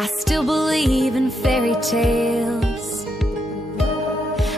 I still believe in fairy tales.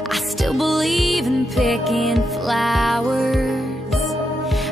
I still believe in picking flowers.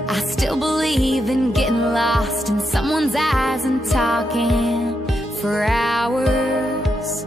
I still believe in getting lost in someone's eyes and talking for hours.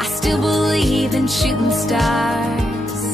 I still believe in shooting stars.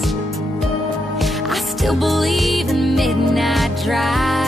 I still believe in midnight drives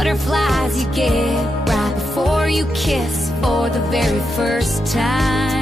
butterflies you get right before you kiss for the very first time.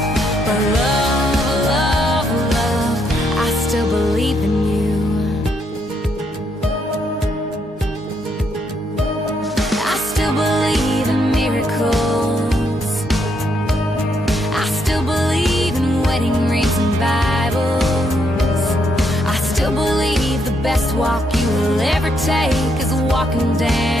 Walk you will ever take is walking down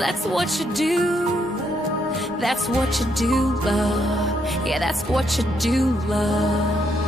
that's what you do. That's what you do, love. Yeah, that's what you do, love.